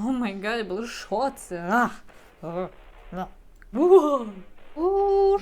О май гад, було що це?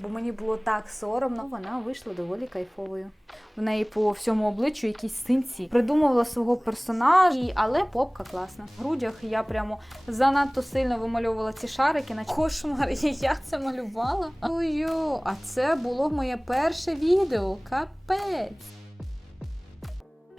Бо мені було так соромно. Вона вийшла доволі кайфовою. В неї по всьому обличчю якісь синці. Придумувала свого персонажа, але попка класна. В грудях я прямо занадто сильно вимальовувала ці шарики. На кошмар, і я це малювала. Ой, а це було моє перше відео. Капець.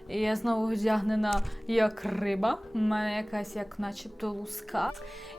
І я знову одягнена як риба. У мене якась як начебто луска.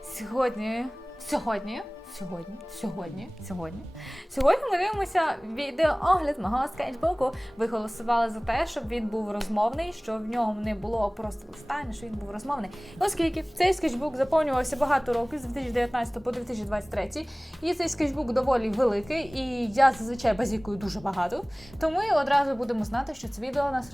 Сьогодні, сьогодні, сьогодні, сьогодні, сьогодні. Сьогодні ми дивимося відеоогляд мого скетчбуку. Ви голосували за те, щоб він був розмовний, що в ньому не було просто листа, не що він був розмовний. Оскільки цей скетчбук заповнювався багато років з 2019 по 2023, і цей скетчбук доволі великий, і я зазвичай базікую дуже багато. То ми одразу будемо знати, що це відео у нас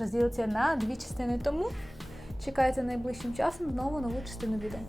розділиться на дві частини. Тому чекайте найближчим часом знову нову частину відео.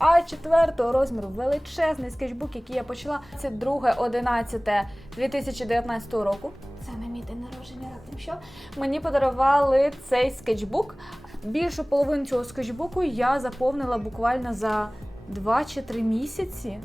А четвертого розміру величезний скетчбук, який я почала. Це 2.11 2019 року. Це на мій день народження раптом що. Мені подарували цей скетчбук. Більшу половину цього скетчбуку я заповнила буквально за 2 чи 3 місяці.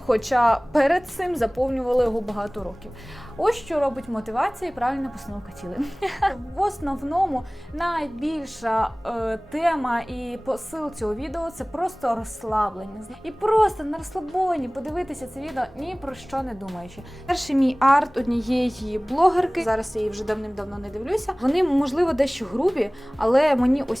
Хоча перед цим заповнювали його багато років. Ось що робить мотивація і правильна постановка цілей. В основному найбільша е, тема і посил цього відео це просто розслаблення. І просто на розслабоні подивитися це відео ні про що не думаючи. Перший мій арт однієї блогерки. Зараз я її вже давним-давно не дивлюся. Вони можливо дещо грубі, але мені ось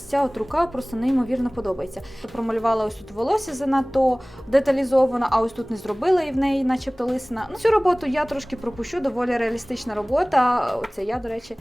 ця от рука просто неймовірно подобається. Промалювала ось тут волосся занадто деталізовано, а ось тут не зробила і в неї, начебто, лисина. Ну цю роботу я трошки пропущу. Доволі реалістична робота. Оце я, до речі.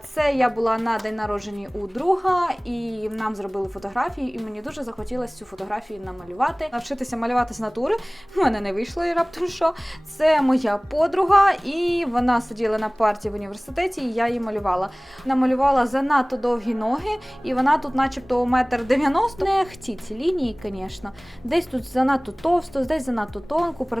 Це я була на день народження у друга, і нам зробили фотографії, і мені дуже захотілося цю фотографію намалювати, навчитися малювати з натури. В мене не вийшло і раптом що. Це моя подруга, і вона сиділа на парті в університеті, і я її малювала. Намалювала занадто довгі ноги, і вона тут, начебто, метр дев'яносто. Не хті ці лінії, звісно. Десь тут занадто товсто, десь занадто тонко, при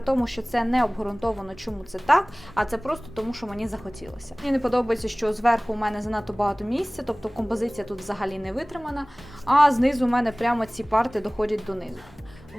тому, що це не обґрунтовано, чому це так, а це просто тому, що мені захотілося. Мені не подобається, що зверху у мене занадто багато місця, тобто композиція тут взагалі не витримана, а знизу у мене прямо ці парти доходять донизу.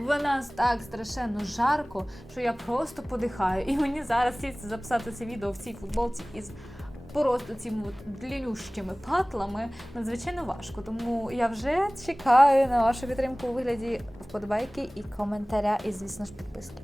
В нас так страшенно жарко, що я просто подихаю. І мені зараз сісти записати це відео в цій футболці із просто цими длінющими патлами надзвичайно важко. Тому я вже чекаю на вашу підтримку у вигляді вподобайки і коментаря, і, звісно ж, підписки.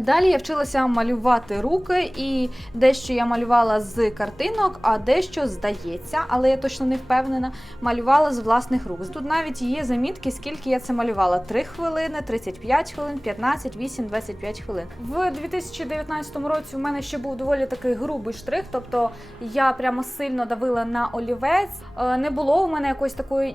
Далі я вчилася малювати руки, і дещо я малювала з картинок, а дещо здається, але я точно не впевнена, малювала з власних рук. Тут навіть є замітки, скільки я це малювала: 3 хвилини, 35 хвилин, 15, 8, 25 хвилин. В 2019 році у мене ще був доволі такий грубий штрих, тобто я прямо сильно давила на олівець. Е, Не було у мене якоїсь такої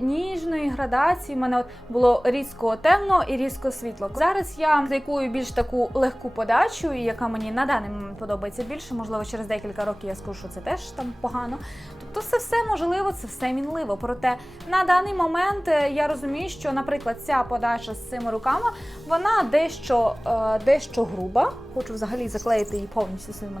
ніжної градації. У мене от було різко темно і різко світло. Зараз я зайкую більш таку легку подачу, яка мені на даний момент подобається більше. Можливо, через декілька років я скажу, що це теж там погано. Тобто, це все можливо, це все мінливо. Проте на даний момент е, я розумію, що, наприклад, ця подача з цими руками вона дещо, е, дещо груба. Хочу взагалі заклеїти її повністю своїми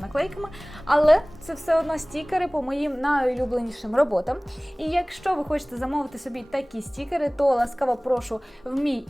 наклейками, але це все одно стікери по моїм найулюбленішим роботам. І якщо ви хочете замовити собі такі стікери, то ласкаво прошу в мій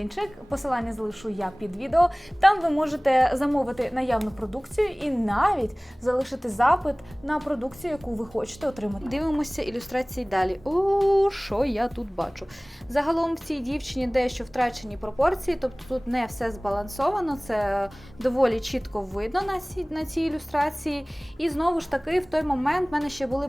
інстамагазинчик. Посилання залишу я під відео. Там ви можете замовити наявну продукцію і навіть залишити запит на продукцію, яку ви хочете отримати. Дивимося ілюстрації далі. О, що я тут бачу? Загалом в цій дівчині дещо втрачені пропорції, тобто тут не все збалансовано, це доволі чітко видно на цій, на цій ілюстрації. І знову ж таки, в той момент в мене ще були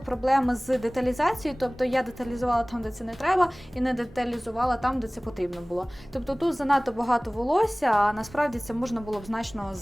проблеми з деталізацією, тобто я деталізувала там, де це не треба, і не деталізувала там, де це потрібно було. Тобто тут занадто багато волосся, а насправді це можна було б значно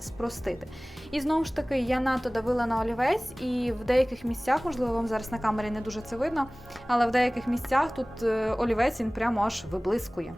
спростити. І знову ж таки, я надто давила на олівець, і в деяких місцях, можливо, вам зараз на камері не дуже це видно, але в деяких місцях тут е, олівець він прямо аж виблискує.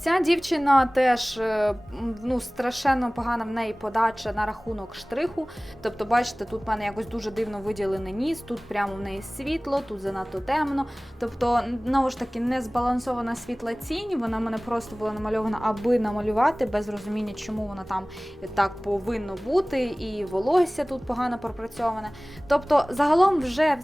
Ця дівчина теж е, ну, страшенно погана в неї подача на рахунок штриху. Тобто, бачите, тут в мене якось дуже дивно виділений ніс, тут прямо в неї світло, тут занадто темно. Тобто, знову ж таки, не збалансована світла тінь. Вона в мене просто була намальована, аби намалювати, без розуміння, чому вона там так повинно бути, і волосся тут погано пропрацьоване. Тобто, загалом, вже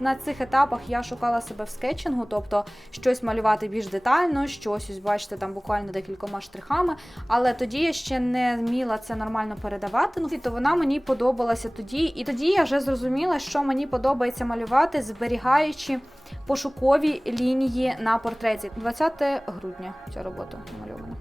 на цих етапах я шукала себе в скетчингу, тобто щось малювати більш детально, щось ось бачите, там буквально декількома штрихами. Але тоді я ще не вміла це нормально передавати. Ну, то вона мені подобалася тоді. І тоді я вже зрозуміла, що мені подобається малювати, зберігаючи пошукові лінії на портреті. 20 грудня ця робота намальована.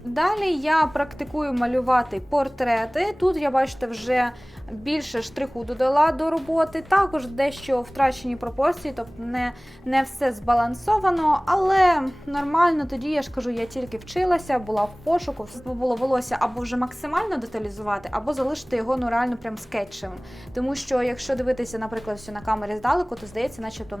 Далі я практикую малювати портрети. Тут я бачите вже більше штриху додала до роботи. Також дещо втрачені пропорції, тобто не, не все збалансовано, але нормально. Тоді я ж кажу, я тільки вчилася, була в пошуку. Все було волосся або вже максимально деталізувати, або залишити його ну реально прям скетчевим. Тому що якщо дивитися, наприклад, все на камері здалеку, то здається, начебто в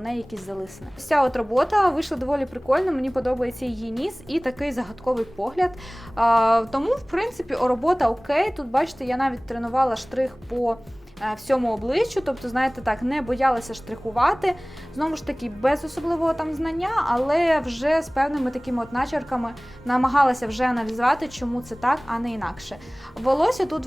неї якісь залисини. Вся от робота вийшла доволі прикольно. Мені подобається її ніс і такий загадковий погляд. А, тому, в принципі, робота окей. Тут бачите, я навіть тренувала штрих по е, всьому обличчю, тобто, знаєте, так, не боялася штрихувати. Знову ж таки, без особливого там знання, але вже з певними такими от начерками намагалася вже аналізувати, чому це так, а не інакше. Волосся тут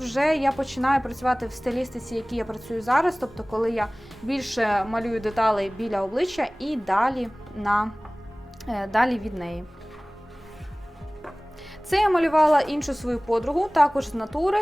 вже я починаю працювати в стилістиці, якій я працюю зараз, тобто, коли я більше малюю деталей біля обличчя і далі на е, далі від неї. Це я малювала іншу свою подругу, також з натури.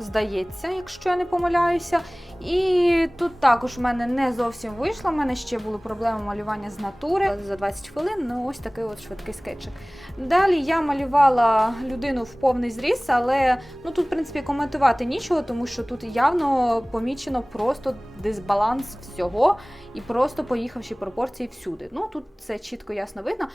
Здається, якщо я не помиляюся. І тут також в мене не зовсім вийшло. У мене ще були проблеми малювання з натури за 20 хвилин. Ну ось такий от швидкий скетчик. Далі я малювала людину в повний зріст, але ну тут, в принципі, коментувати нічого, тому що тут явно помічено просто дисбаланс всього і просто поїхавші пропорції всюди. Ну тут це чітко ясно видно.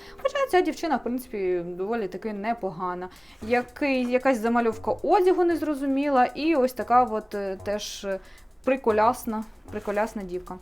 Хоча ця дівчина, в принципі, доволі таки непогана. Який, якась замальовка одягу незрозуміла, і ось така от е, теж е, приколясна, приколясна дівка.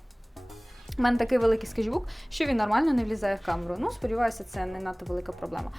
У мене такий великий скетчбук, що він нормально не влізає в камеру. Ну, сподіваюся, це не надто велика проблема.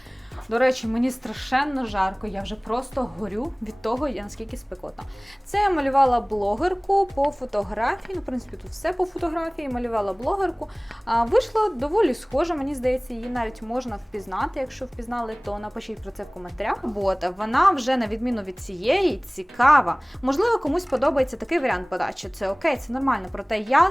До речі, мені страшенно жарко, я вже просто горю від того, наскільки спекотно. Це я малювала блогерку по фотографії. Ну, в принципі, тут все по фотографії. Малювала блогерку. А, вийшло доволі схоже, мені здається, її навіть можна впізнати. Якщо впізнали, то напишіть про це в коментарях. Робота, вона вже на відміну від цієї цікава. Можливо, комусь подобається такий варіант подачі. Це окей, це нормально. Проте я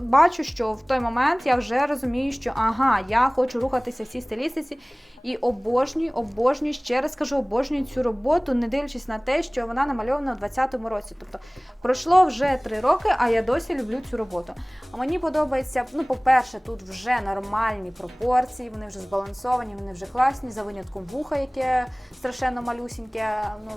бачу, що в той момент я вже розумію, що ага, я хочу рухатися в цій стилістиці і обожнюю, обожнюю, ще раз кажу, обожнюю цю роботу, не дивлячись на те, що вона намальована у 20-му році. Тобто пройшло вже три роки, а я досі люблю цю роботу. А мені подобається, ну, по-перше, тут вже нормальні пропорції, вони вже збалансовані, вони вже класні, за винятком вуха, яке страшенно малюсіньке. Ну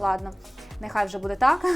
ладно, нехай вже буде так.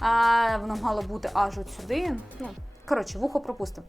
А, воно мало бути аж от сюди. Ну, коротше, вухо пропустимо.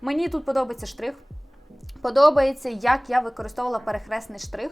Мені тут подобається штрих. Подобається, як я використовувала перехресний штрих.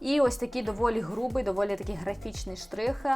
І ось такий доволі грубий, доволі такий графічний штрих.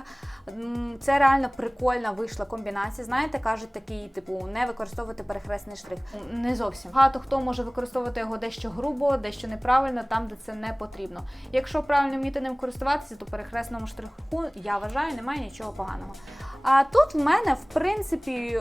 Це реально прикольна вийшла комбінація. Знаєте, кажуть такий, типу, не використовувати перехресний штрих. Не зовсім. Багато хто може використовувати його дещо грубо, дещо неправильно, там, де це не потрібно. Якщо правильно вміти ним користуватися, то перехресному штриху я вважаю, немає нічого поганого. А тут в мене, в принципі,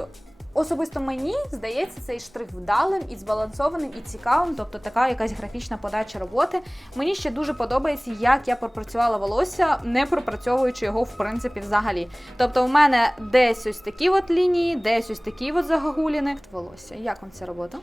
Особисто мені здається цей штрих вдалим і збалансованим і цікавим, тобто така якась графічна подача роботи. Мені ще дуже подобається, як я пропрацювала волосся, не пропрацьовуючи його в принципі взагалі. Тобто, в мене десь ось такі от лінії, десь ось такі от загагуліни. Волосся. Як вам ця робота?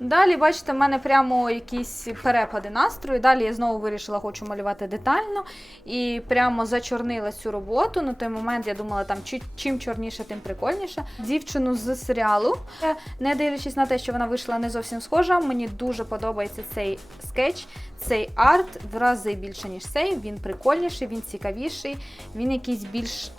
Далі, бачите, в мене прямо якісь перепади настрою. Далі я знову вирішила, хочу малювати детально і прямо зачорнила цю роботу. На той момент я думала, там чим чорніше, тим прикольніше. Дівчину з серіалу, Е, не дивлячись на те, що вона вийшла не зовсім схожа, мені дуже подобається цей скетч, цей арт в рази більше, ніж цей. Він прикольніший, він цікавіший, він якийсь більш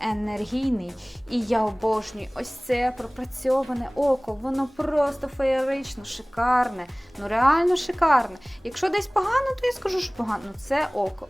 енергійний. І я обожнюю ось це пропрацьоване око. Воно просто феєрично, шикарне. Ну реально шикарне. Якщо десь погано, то я скажу, що погано. Ну, Це око.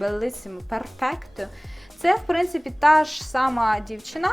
Белисимо, перфекто. Це, в принципі, та ж сама дівчина.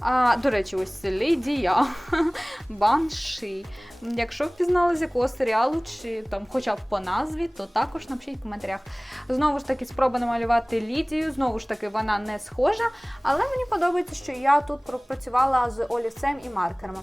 А, До речі, ось Лідія Банші. Якщо впізнали з якого серіалу, чи там хоча б по назві, то також напишіть в коментарях. Знову ж таки, спроба намалювати Лідію. Знову ж таки, вона не схожа, але мені подобається, що я тут пропрацювала з олівцем і маркерами.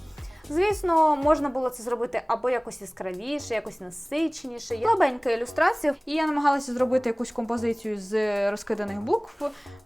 Звісно, можна було це зробити або якось яскравіше, якось насиченіше. Слабенька ілюстрація, і я намагалася зробити якусь композицію з розкиданих букв.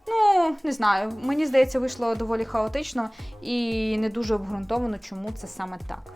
Ну, не знаю, мені здається, вийшло доволі хаотично і не дуже обґрунтовано, чому це саме так.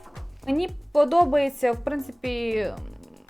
Мені подобається, в принципі.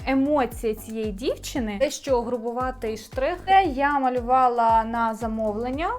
Емоції цієї дівчини, те, що грубуватий штрих, Це я малювала на замовлення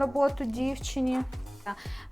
роботу дівчині.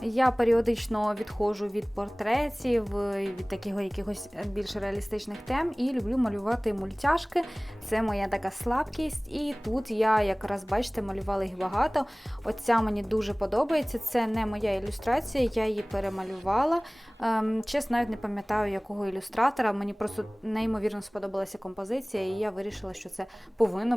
Я періодично відходжу від портретів, е, від таких якихось більш реалістичних тем і люблю малювати мультяшки. Це моя така слабкість. І тут я, якраз бачите, малювала їх багато. Оця мені дуже подобається. Це не моя ілюстрація, я її перемалювала. Ем, чесно, навіть не пам'ятаю, якого ілюстратора. Мені просто неймовірно сподобалася композиція, і я вирішила, що це повинно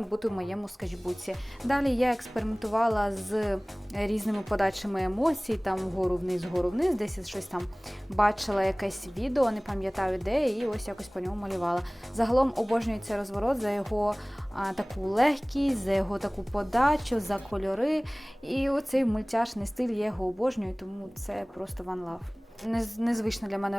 бути в моєму скетчбуці. Далі я експериментувала з різними подачами емоцій, там вгору вниз, вгору вниз, десь я щось там бачила якесь відео, не пам'ятаю де, і ось якось по ньому малювала. Загалом обожнюю цей розворот за його а, таку легкість, за його таку подачу, за кольори. І оцей мультяшний стиль я його обожнюю, тому це просто ван love. Нез- Незвична для мене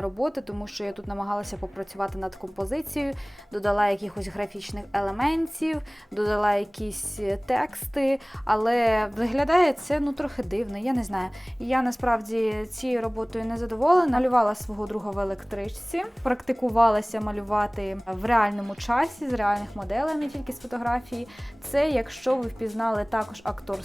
робота, тому що я тут намагалася попрацювати над композицією, додала якихось графічних елементів, додала якісь е, тексти, але виглядає це ну трохи дивно. Я не знаю. Я насправді цією роботою не задоволена. Малювала свого друга в електричці, практикувалася малювати в реальному часі з реальних моделей, не тільки з фотографії. Це якщо ви впізнали також актор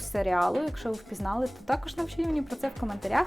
серіалу. Якщо ви впізнали, то також напишіть мені про це в коментарях.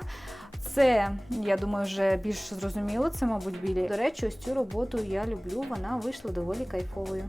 Це, я думаю, вже більш зрозуміло, це, мабуть, білі. До речі, ось цю роботу я люблю, вона вийшла доволі кайфовою.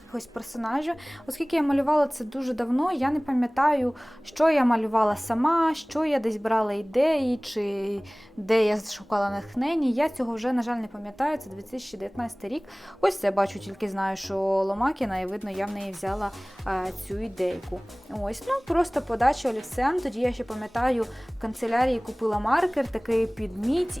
Якогось персонажа. Оскільки я малювала це дуже давно, я не пам'ятаю, що я малювала сама, що я десь брала ідеї, чи де я шукала натхнення. Я цього вже, на жаль, не пам'ятаю. Це 2019 рік. Ось це бачу, тільки знаю, що Ломакіна, і видно, я в неї взяла а, цю ідейку. Ось, ну просто подача олівцем. Тоді я ще пам'ятаю, в канцелярії купила маркер, такий під мідь,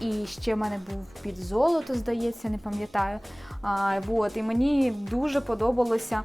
і ще в мене був під золото, здається, не пам'ятаю. А, вот, і мені дуже подобалося е,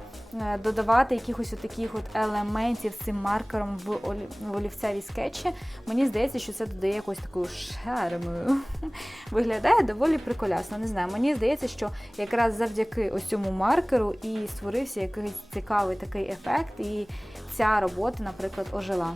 додавати якихось таких от елементів з цим маркером в, олі... в олівцеві скетчі. Мені здається, що це додає якусь таку шарму. Виглядає доволі приколясно. Не знаю, мені здається, що якраз завдяки ось цьому маркеру і створився якийсь цікавий такий ефект, і ця робота, наприклад, ожила.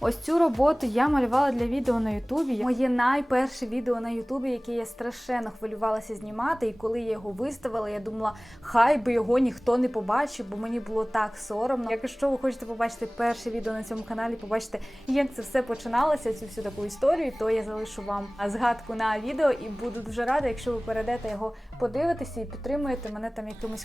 Ось цю роботу я малювала для відео на Ютубі. Моє найперше відео на Ютубі, яке я страшенно хвилювалася знімати. І коли я його виставила, я думала, хай би його ніхто не побачив, бо мені було так соромно. Якщо ви хочете побачити перше відео на цьому каналі, побачити, як це все починалося, цю всю таку історію, то я залишу вам згадку на відео і буду дуже рада, якщо ви перейдете його подивитися і підтримуєте мене там якимось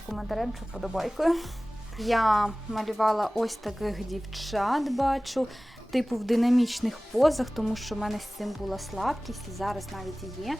коментарем чи вподобайкою. Я малювала ось таких дівчат, бачу типу в динамічних позах, тому що в мене з цим була слабкість, і зараз навіть є.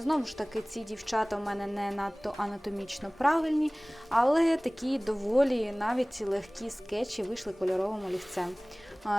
Знову ж таки, ці дівчата у мене не надто анатомічно правильні, але такі доволі навіть легкі скетчі вийшли кольоровим олівцем.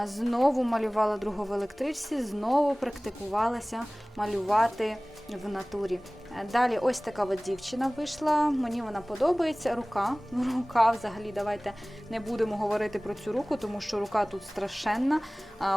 Знову малювала другу в електричці, знову практикувалася малювати в натурі. Е, Далі ось така от дівчина вийшла. Мені вона подобається. Рука. Рука взагалі, давайте не будемо говорити про цю руку, тому що рука тут страшенна.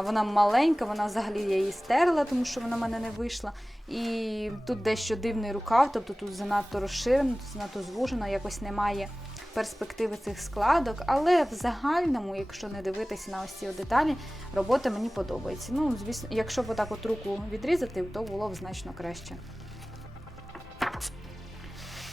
Вона маленька, вона взагалі я її стерла, тому що вона в мене не вийшла. І тут дещо дивний рукав, тобто тут занадто розширено, занадто звужено, якось немає перспективи цих складок. Але в загальному, якщо не дивитися на ось ці деталі, робота мені подобається. Ну, звісно, якщо б отак от руку відрізати, то було б значно краще.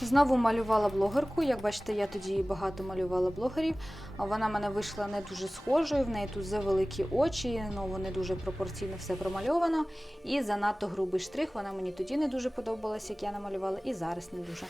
Знову малювала блогерку. Як бачите, я тоді багато малювала блогерів. Вона мене вийшла не дуже схожою. В неї тут завеликі очі, ну вони дуже пропорційно все промальовано. І занадто грубий штрих. Вона мені тоді не дуже подобалася, як я намалювала, і зараз не дуже.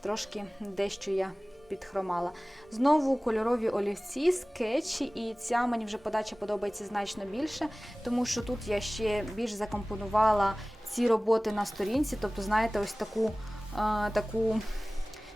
Трошки дещо я підхромала. Знову кольорові олівці, скетчі, і ця мені вже подача подобається значно більше, тому що тут я ще більш закомпонувала ці роботи на сторінці. Тобто, знаєте, ось таку, е, таку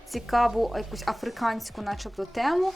цікаву якусь африканську, начебто, тему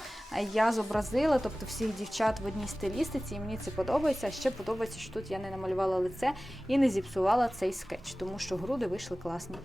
я зобразила, тобто всіх дівчат в одній стилістиці, і мені це подобається. Ще подобається, що тут я не намалювала лице і не зіпсувала цей скетч, тому що груди вийшли класні.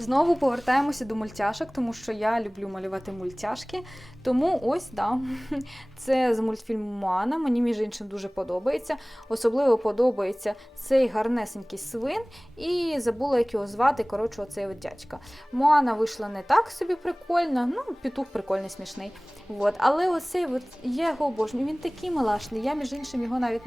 Знову повертаємося до мультяшок, тому що я люблю малювати мультяшки. Тому ось да. Це з мультфільму Моана. Мені між іншим дуже подобається. Особливо подобається цей гарнесенький свин. І забула, як його звати. Коротше, оцей от дядька. Моана вийшла не так собі прикольно. Ну, петух прикольний, смішний. От. Але оцей от, я його обожнюю. Він такий малашний. Я, між іншим, його навіть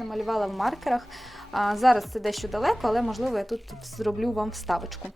намалювала в маркерах. А, зараз це дещо далеко, але можливо я тут зроблю вам вставочку.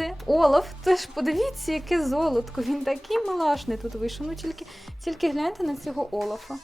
Це Олаф, теж подивіться, яке золотко. Він такий малашний тут вийшов. Ну тільки, тільки гляньте на цього Олафа.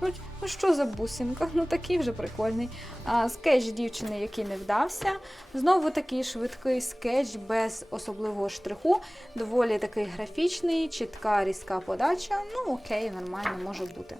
Ну, ну що за бусинка? Ну такий вже прикольний. А, скетч дівчини, який не вдався. Знову такий швидкий скетч без особливого штриху. Доволі такий графічний, чітка різка подача. Ну окей, нормально може бути.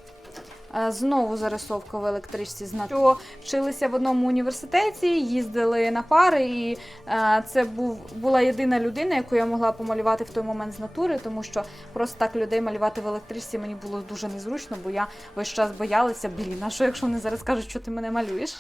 А, Знову зарисовка в електричці що вчилися в одному університеті, їздили на пари, і е, це був була єдина людина, яку я могла помалювати в той момент з натури, тому що просто так людей малювати в електричці мені було дуже незручно, бо я весь час боялася, блін, а що якщо вони зараз кажуть, що ти мене малюєш?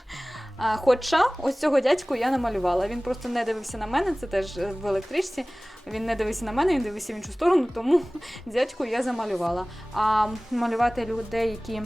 Хоча ось цього дядьку я не малювала. Він просто не дивився на мене, це теж е, в електричці. Він не дивився на мене, він дивився в іншу сторону, тому дядьку я замалювала. А малювати людей, які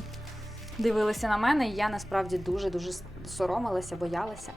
дивилися на мене, і я насправді дуже-дуже соромилася, боялася.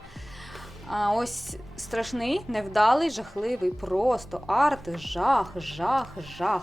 А ось страшний, невдалий, жахливий, просто арт, жах, жах, жах.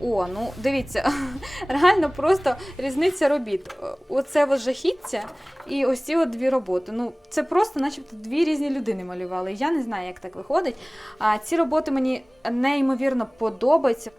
О, ну дивіться, реально просто різниця робіт. Оце от жахіття і ось ці от дві роботи. Ну, це просто, начебто, дві різні людини малювали. Я не знаю, як так виходить. А ці роботи мені неймовірно подобаються.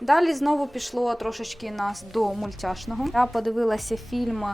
Далі знову пішло трошечки нас до мультяшного. Я подивилася фільм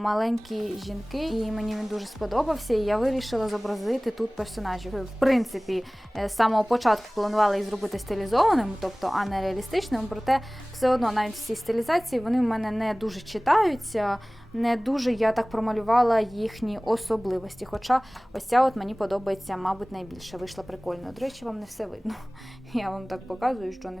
Маленькі жінки, і мені він дуже сподобався. І я вирішила зобразити тут персонажів. В принципі, е, з самого початку планувала їх зробити стилізованими, тобто а не реалістичними. Проте все одно навіть всі стилізації вони в мене не дуже читаються. Не дуже я так промалювала їхні особливості. Хоча ось ця от мені подобається, мабуть, найбільше. Вийшла прикольно. До речі, вам не все видно. Я вам так показую, що не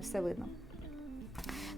все видно.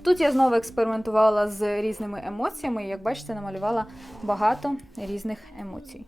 Тут я знову експериментувала з різними емоціями, і, як бачите, намалювала багато різних емоцій.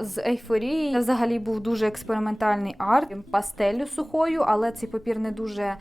З ейфорії взагалі був дуже експериментальний арт, пастелю сухою, але цей папір не дуже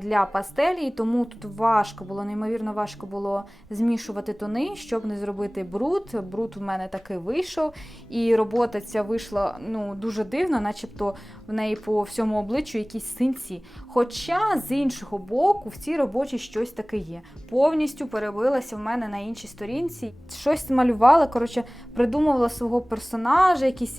для пастелі, тому тут важко було, неймовірно важко було змішувати тони, щоб не зробити бруд. Бруд в мене таки вийшов, і робота ця вийшла ну, дуже дивно, начебто в неї по всьому обличчю якісь синці. Хоча з іншого боку, в цій роботі щось таке є. Повністю перебилася в мене на іншій сторінці. Щось малювала, коротше, придумувала свого персонажа, якісь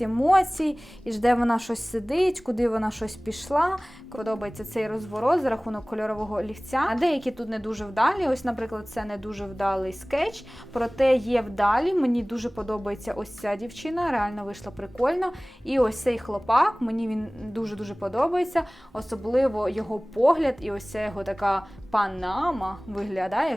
емоції, і де вона щось сидить, куди вона щось пішла. Подобається цей розворот за рахунок кольорового олівця. А деякі тут не дуже вдалі. Ось, наприклад, це не дуже вдалий скетч, проте є вдалі. Мені дуже подобається ось ця дівчина, реально вийшла прикольно. І ось цей хлопак, мені він дуже-дуже подобається. Особливо його погляд, і ось ця його така панама виглядає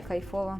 кайфово.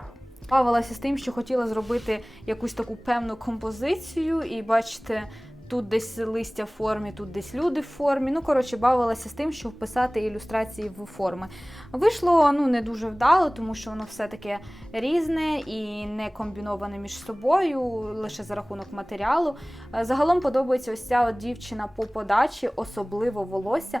Бавилася з тим, що хотіла зробити якусь таку певну композицію, і бачите, тут десь листя в формі, тут десь люди в формі. Ну, коротше, бавилася з тим, щоб вписати ілюстрації в форми. Вийшло ну, не дуже вдало, тому що воно все таке різне і не комбіноване між собою, лише за рахунок матеріалу. Е, Загалом подобається ось ця от дівчина по подачі, особливо волосся.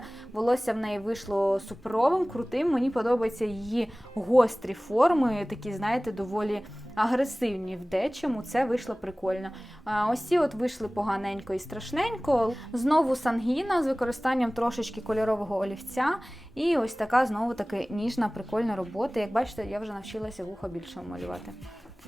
Волосся в неї вийшло супровим, крутим. Мені подобаються її гострі форми, такі, знаєте, доволі агресивні в дечому. Це вийшло прикольно. Ось ці от вийшли поганенько і страшненько. Знову сангіна з використанням трошечки кольорового олівця. І ось така знову таки ніжна, прикольна робота. Як бачите, я вже навчилася вухо більше малювати.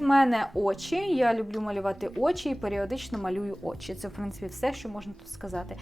У мене очі. Я люблю малювати очі і періодично малюю очі. Це, в принципі, все, що можна тут сказати.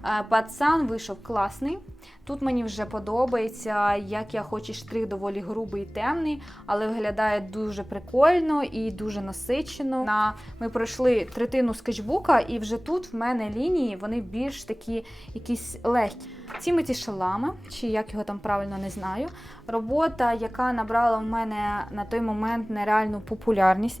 Е, Пацан вийшов класний. Тут мені вже подобається, як я хоч і штрих доволі грубий і темний, але виглядає дуже прикольно і дуже насичено. На Ми пройшли третину скетчбука, і вже тут в мене лінії вони більш такі якісь легкі. Тімоті Шалама, чи як його там правильно не знаю. Робота, яка набрала в мене на той момент нереальну популярність.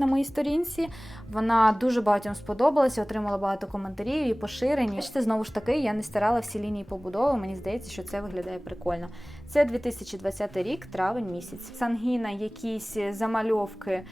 на моїй сторінці. Вона дуже багатьом сподобалася, отримала багато коментарів і поширень. Бачите, знову ж таки, я не стирала всі лінії побудови. Мені здається, що це виглядає прикольно. Це 2020 рік, травень місяць. Сангіна, якісь замальовки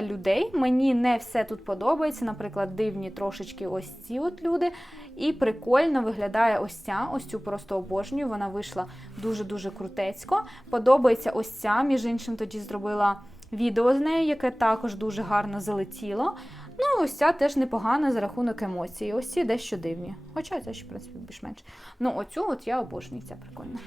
людей. Мені не все тут подобається. Наприклад, дивні трошечки ось ці от люди. І прикольно виглядає ось ця. Ось цю просто обожнюю. Вона вийшла дуже-дуже крутецько. Подобається ось ця. Між іншим, тоді зробила відео з нею, яке також дуже гарно залетіло. Ну, ось ця теж непогана за рахунок емоцій. Ось ці дещо дивні. Хоча це ще, в принципі, більш-менш. Ну, оцю от я обожнюю, ця прикольна.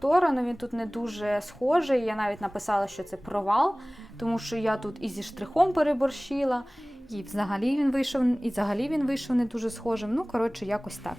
Тора, ну він тут не дуже схожий. Я навіть написала, що це провал, тому що я тут і зі штрихом переборщила, і взагалі він вийшов, і взагалі він вийшов не дуже схожим. Ну, коротше, якось так.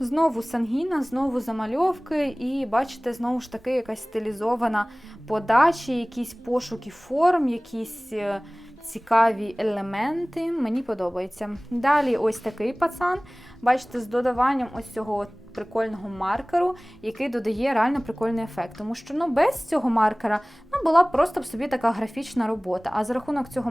Знову сангіна, знову замальовки, і бачите, знову ж таки, якась стилізована подача, якісь пошуки форм, якісь е, цікаві елементи. Мені подобається. Далі ось такий пацан. Бачите, з додаванням ось цього прикольного маркеру, який додає реально прикольний ефект. Тому що ну, без цього маркера ну, була просто б собі така графічна робота. А за рахунок цього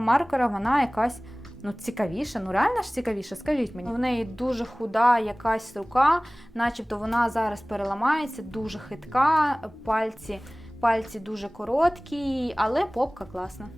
маркера вона якась. Ну, цікавіше, ну реально ж цікавіше, скажіть мені. В неї дуже худа якась рука, начебто вона зараз переламається, дуже хитка, пальці, пальці дуже короткі, але попка класна.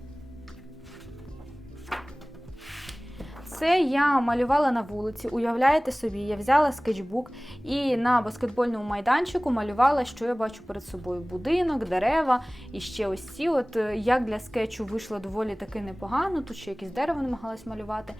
Це я малювала на вулиці. Уявляєте собі, я взяла скетчбук і на баскетбольному майданчику малювала, що я бачу перед собою: будинок, дерева і ще ось ці. От е, як для скетчу вийшло доволі таки непогано. Тут ще якесь дерево намагалась малювати.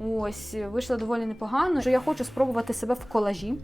Ось вийшло доволі непогано. Що я хочу спробувати себе в колажі.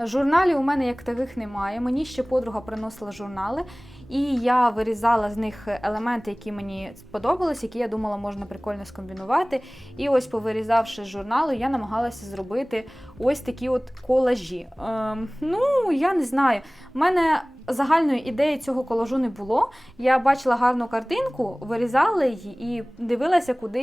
Журналів у мене як таких немає. Мені ще подруга приносила журнали, і я вирізала з них елементи, які мені сподобались, які я думала, можна прикольно скомбінувати. І ось, повирізавши з журналу, я намагалася зробити ось такі от колажі. Ем, ну, я не знаю. У мене загальної ідеї цього колажу не було. Я бачила гарну картинку, вирізала її і дивилася, куди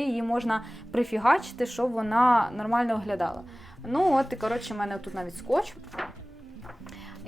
її можна прифігачити, щоб вона нормально виглядала. Ну, от, і коротше, в мене тут навіть скотч.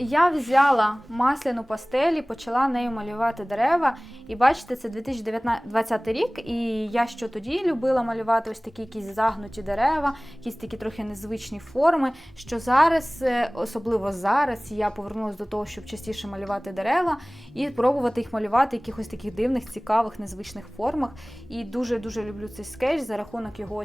Я взяла масляну пастель і почала нею малювати дерева. І бачите, це 2020 рік, і я що тоді любила малювати ось такі якісь загнуті дерева, якісь такі трохи незвичні форми. Що зараз, е, особливо зараз, я повернулася до того, щоб частіше малювати дерева і пробувати їх малювати в якихось таких дивних, цікавих, незвичних формах. І дуже-дуже люблю цей скетч за рахунок його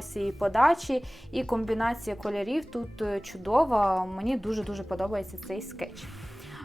цієї подачі і комбінація кольорів тут е, чудова. Мені дуже-дуже подобається цей скетч.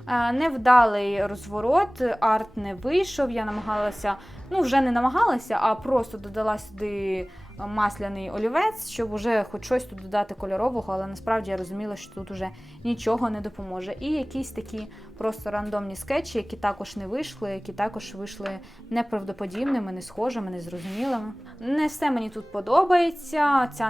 Е, Невдалий розворот, арт не вийшов. Я намагалася, ну вже не намагалася, а просто додала сюди масляний олівець, щоб уже хоч щось тут додати кольорового, але насправді я розуміла, що тут уже нічого не допоможе. І якісь такі просто рандомні скетчі, які також не вийшли, які також вийшли неправдоподібними, не схожими, незрозумілими. Не все мені тут подобається. Ця,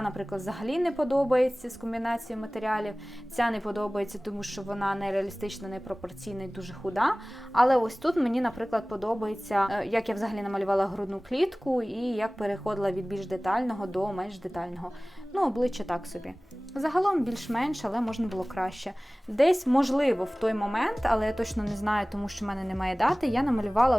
наприклад, взагалі не подобається з комбінацією матеріалів. Ця не подобається, тому що вона нереалістична, непропорційна і дуже худа. Але ось тут мені, наприклад, подобається, е, як я взагалі намалювала грудну клітку і як переходила від більш детального до менш детального. Ну, обличчя так собі. Загалом більш-менш, але можна було краще. Десь, можливо, в той момент, але я точно не знаю, тому що в мене немає дати. Я намалювала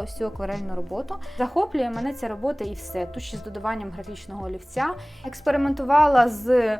ось цю акварельну роботу. Захоплює мене ця робота і все. Тут ще з додаванням графічного олівця. Експериментувала з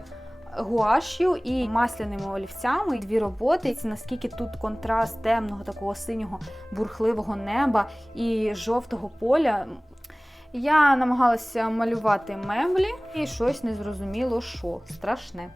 гуашю і масляними олівцями. Дві роботи. Наскільки тут контраст темного, такого синього бурхливого неба і жовтого поля. Я намагалася малювати меблі і щось незрозуміло, що страшне.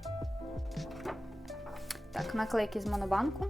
Так, наклейки з монобанку.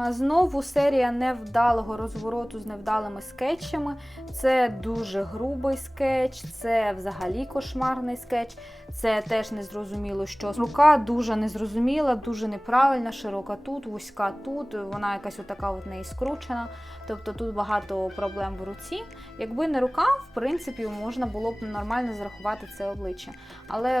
Знову серія невдалого розвороту з невдалими скетчами. Це дуже грубий скетч, це взагалі кошмарний скетч. Це теж незрозуміло, що рука дуже незрозуміла, дуже неправильна, широка тут, вузька тут. Вона якась отака от неї скручена. Тобто тут багато проблем в руці. Якби не рука, в принципі, можна було б нормально зарахувати це обличчя. Але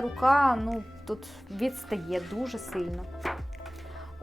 рука ну, тут відстає дуже сильно.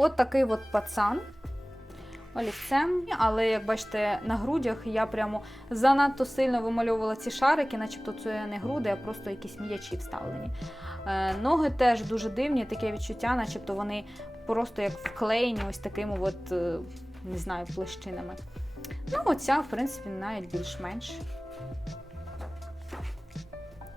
От такий от пацан олівцем. Але, як бачите, на грудях я прямо занадто сильно вимальовувала ці шарики, начебто це не груди, а просто якісь м'ячі вставлені. Е, ноги теж дуже дивні, таке відчуття, начебто вони просто як вклеєні ось такими от, е, не знаю, площинами. Ну, оця, в принципі, навіть більш-менш.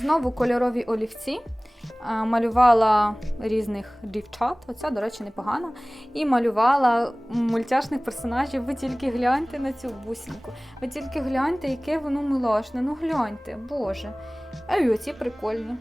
Знову кольорові олівці. Малювала різних дівчат, оця, до речі, непогана. І малювала мультяшних персонажів. Ви тільки гляньте на цю бусинку. Ви тільки гляньте, яке воно милашне. Ну гляньте, боже. А й оці прикольні.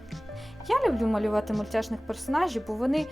Я люблю малювати мультяшних персонажів, бо вони,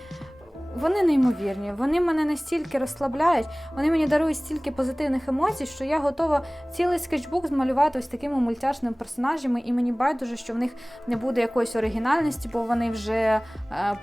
вони неймовірні. Вони мене настільки розслабляють, вони мені дарують стільки позитивних емоцій, що я готова цілий скетчбук змалювати ось такими мультяшними персонажами, і мені байдуже, що в них не буде якоїсь оригінальності, бо вони вже е,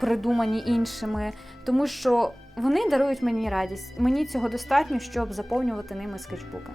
придумані іншими. Тому що вони дарують мені радість. Мені цього достатньо, щоб заповнювати ними скетчбуки.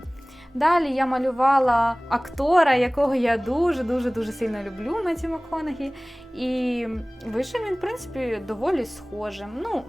Далі я малювала актора, якого я дуже дуже сильно люблю, Меті МакКонахі. І вийшов він, в принципі, доволі схожим. Ну,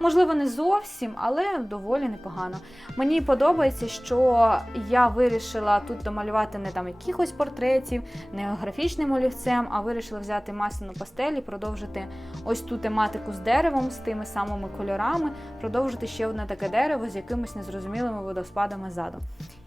можливо, не зовсім, але доволі непогано. Мені подобається, що я вирішила тут домалювати не там якихось портретів, не графічним олівцем, а вирішила взяти масляну пастель і продовжити ось ту тематику з деревом, з тими самими кольорами, продовжити ще одне таке дерево з якимись незрозумілими водоспадами ззаду.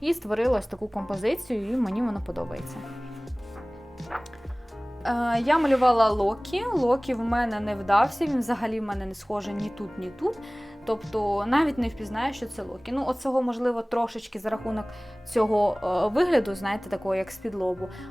І створила ось таку композицію, і мені воно подобається. Е, Я малювала Локі. Локі в мене не вдався, він взагалі в мене не схожий ні тут, ні тут. Тобто навіть не впізнаю, що це Локі. Ну, оцього, можливо, трошечки за рахунок цього е, вигляду, знаєте, такого, як з-під.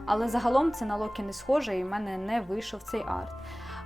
Але загалом це на Локі не схоже, і в мене не вийшов цей арт.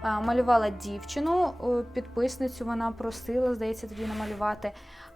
Е, Малювала дівчину, підписницю вона просила, здається, тоді намалювати.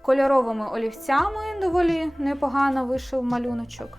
Кольоровими олівцями доволі непогано вийшов малюночок.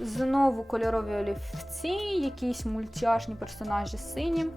Знову кольорові олівці, якісь мультяшні персонажі з синім.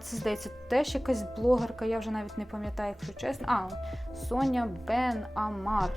Це, здається, теж якась блогерка, я вже навіть не пам'ятаю, якщо чесно. А, Соня Бен Амар.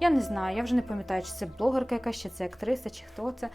Я не знаю, я вже не пам'ятаю, чи це блогерка якась, чи це актриса, чи хто це.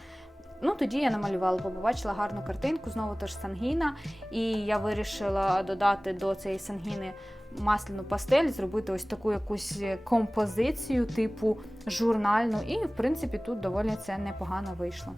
Ну, тоді я намалювала, бо побачила гарну картинку, знову теж сангіна. І я вирішила додати до цієї сангіни масляну пастель, зробити ось таку якусь композицію, типу журнальну. І, в принципі, тут доволі це непогано вийшло.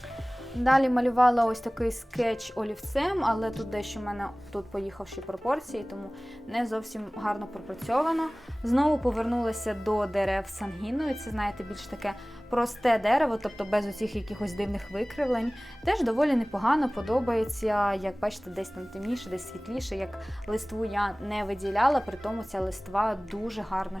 Далі малювала ось такий скетч олівцем, але тут дещо в мене тут поїхавші пропорції, тому не зовсім гарно пропрацьовано. Знову повернулася до дерев сангіною. Це, знаєте, більш таке просте дерево, тобто без усіх якихось дивних викривлень. Теж доволі непогано подобається, як бачите, десь там темніше, десь світліше, як листву я не виділяла, при тому ця листва дуже гарно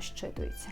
щитується.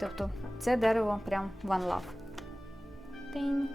Тобто це дерево прям one love. Тинь.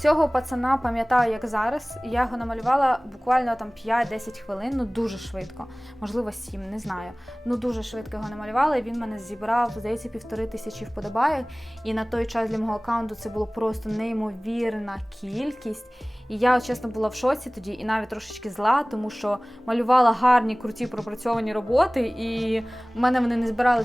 Цього пацана пам'ятаю, як зараз. Я його намалювала буквально там 5-10 хвилин, ну дуже швидко, можливо, 7, не знаю. Ну дуже швидко його намалювала, і він мене зібрав, здається, півтори тисячі вподобайок. І на той час для мого аккаунту це було просто неймовірна кількість. І я, чесно, була в шоці тоді, і навіть трошечки зла, тому що малювала гарні, круті пропрацьовані роботи, і в мене вони не збирали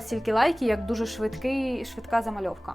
стільки лайків, як дуже швидкий, швидка замальовка.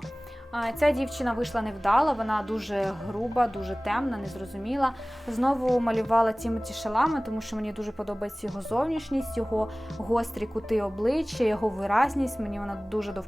Ця дівчина вийшла невдала, вона дуже груба, дуже темна, незрозуміла. Знову малювала Тімоті Шалами, тому що мені дуже подобається його зовнішність, його гострі кути обличчя, його виразність. Мені вона дуже до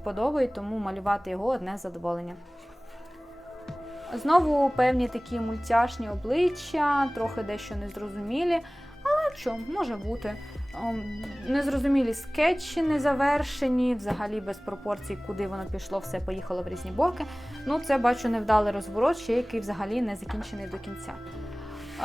тому малювати його одне задоволення. Знову певні такі мультяшні обличчя, трохи дещо незрозумілі. Що, може бути. Ем, Незрозумілі скетчі не завершені, взагалі без пропорцій, куди воно пішло, все поїхало в різні боки. Ну, це бачу невдалий розворот, ще який взагалі не закінчений до кінця.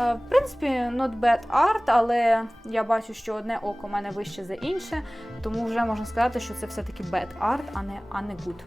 Е, В принципі, not bad art, але я бачу, що одне око в мене вище за інше, тому вже можна сказати, що це все-таки bad art, а не, а не good.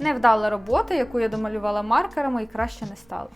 Невдала робота, яку я домалювала маркерами і краще не стало.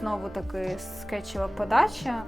Знову таки скетчева подача.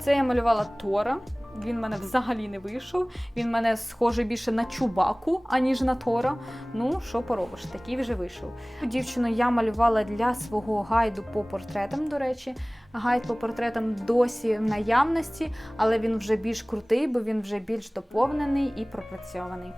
Це я малювала Тора. Він мене взагалі не вийшов. Він мене схожий більше на чубаку, аніж на Тора. Ну, що поробиш, такий вже вийшов. Дівчину я малювала для свого гайду по портретам, до речі. Гайд по портретам досі в наявності, але він вже більш крутий, бо він вже більш доповнений і пропрацьований.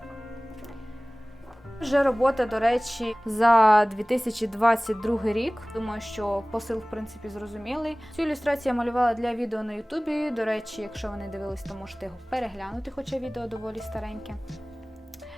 Вже робота, до речі, за 2022 рік. Думаю, що посил, в принципі, зрозумілий. Цю ілюстрацію я малювала для відео на Ютубі. До речі, якщо ви не дивились, то можете його переглянути, хоча відео доволі стареньке.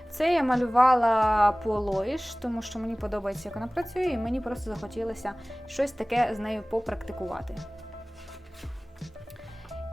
Це я малювала по Лоїш, тому що мені подобається, як вона працює, і мені просто захотілося щось таке з нею попрактикувати.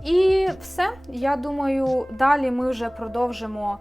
І все. Я думаю, далі ми вже продовжимо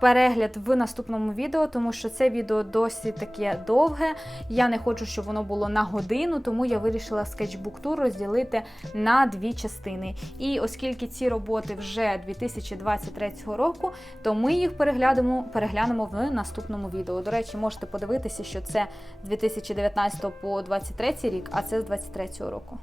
перегляд в наступному відео, тому що це відео досить таке довге. Я не хочу, щоб воно було на годину, тому я вирішила скетчбук тур розділити на дві частини. І оскільки ці роботи вже 2023 року, то ми їх переглянемо, переглянемо в наступному відео. До речі, можете подивитися, що це 2019 по 2023 рік, а це з 2023 року.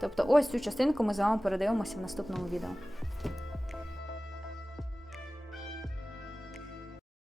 Тобто ось цю частинку ми з вами передивимося в наступному відео.